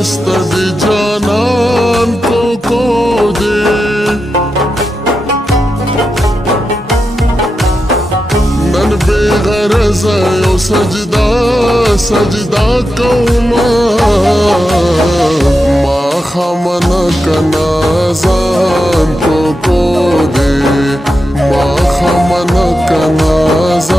istedi canan kokodi Ben beğereze o secda secda kavma.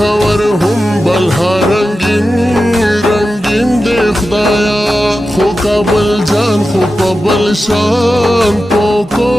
خبر هم بل هرنګین رنگین د خدایا. خو قبل جان خو په بل شان پوکو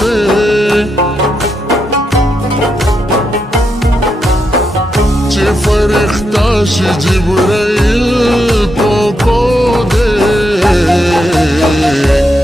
دې چې فرښتہ شي جبرائیل پوکو دې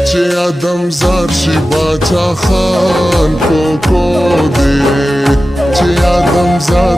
چې ادم زار شي باچا خان پوکو دې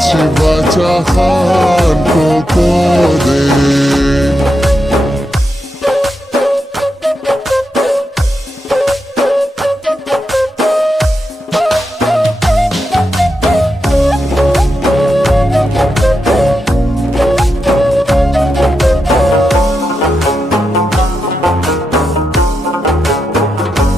שבצחן כה קודם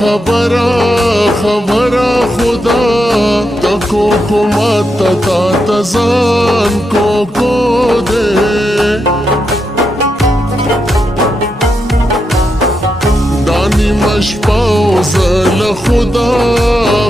خبره خبره خدا تکو کو مات تا تزان کو کو دے۔ دانی مشپاو زل خدا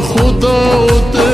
خدا ہوتے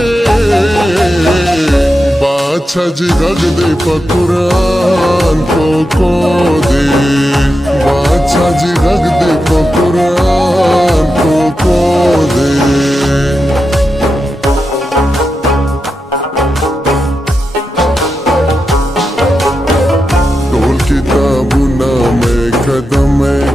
باچھا جی رگ دے پا قرآن کو کو دے۔ باچھا جی رگ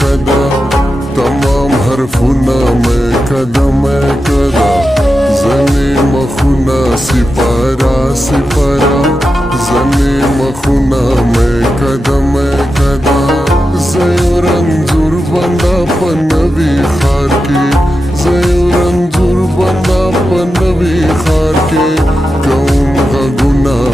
کدا تمام حرفونه مې قدم کدا زنی مخونه سپارا سپارا زنی مخونه مې قدم کدا زیو رنزور بندا پن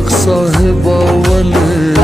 حق صاحب اولي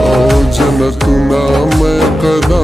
او جنتنا میں قدا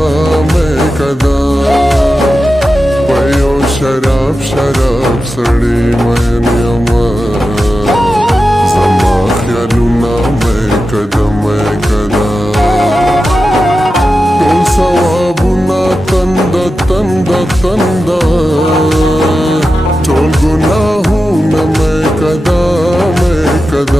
میں قدا پیو شراب شراب سڑی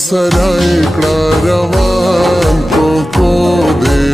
سرای کړه روان کو کو دے۔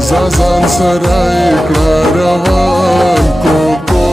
زازان سرای کړه روان کو کو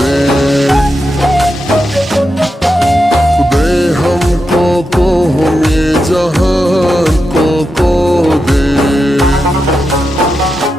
دے۔ خدای هم کو کو هم یہ جهان کو کو دے۔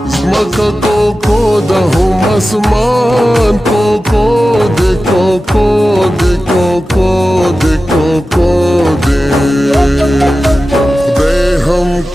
زمکا کو کو د هم اسمان کو کو دے، کو کو دے، کو کو دے۔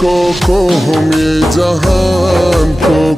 کو کو ہم یہ کو